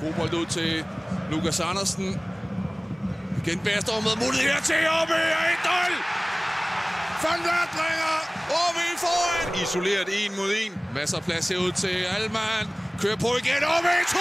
God bold ud til Lukas Andersen. Igen Bæstorm med mulighed her til OB og 1-0. Van Vært bringer OB foran. Isoleret en mod en. Masser af plads herud til Alman. Kører på igen. OB 2-0.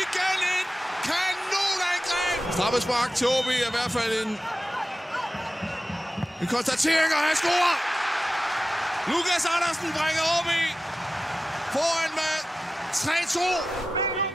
Igen et kanonangreb. Straffespark til OB er i hvert fald en, en konstatering, og han scorer. Lukas Andersen bringer OB foran med 3-2.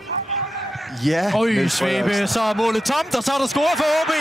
Ja, Øj, Frederiksen. så er målet tomt, og så er der score for OB.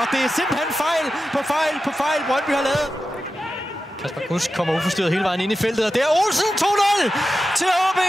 Og det er simpelthen fejl på fejl på fejl, Brøndby har lavet. Kasper Kusk kommer uforstyrret hele vejen ind i feltet, og det er Olsen 2-0 til OB.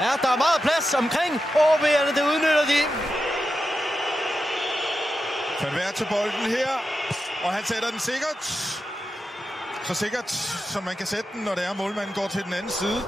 Ja, der er meget plads omkring OB'erne, det udnytter de. Van Vær til bolden her, og han sætter den sikkert. Så sikkert, som man kan sætte den, når det er, målmanden går til den anden side.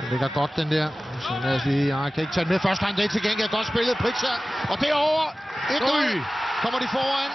Den ligger godt, den der. Så lad os lige, jeg kan ikke tage den med første gang. Det er til gengæld godt spillet, Pritchard. Og derovre, 1-0. Kommer de foran.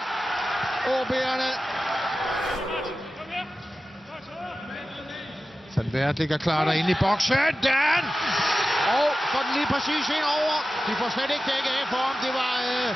OB'erne. Van Vært ligger klar derinde i boksen. Dan! Og får den lige præcis ind over. De får slet ikke dækket af for ham. Det var øh,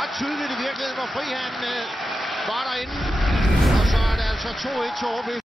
ret tydeligt i virkeligheden, hvor fri han øh, var derinde. Og så er det altså 2-1 til OB.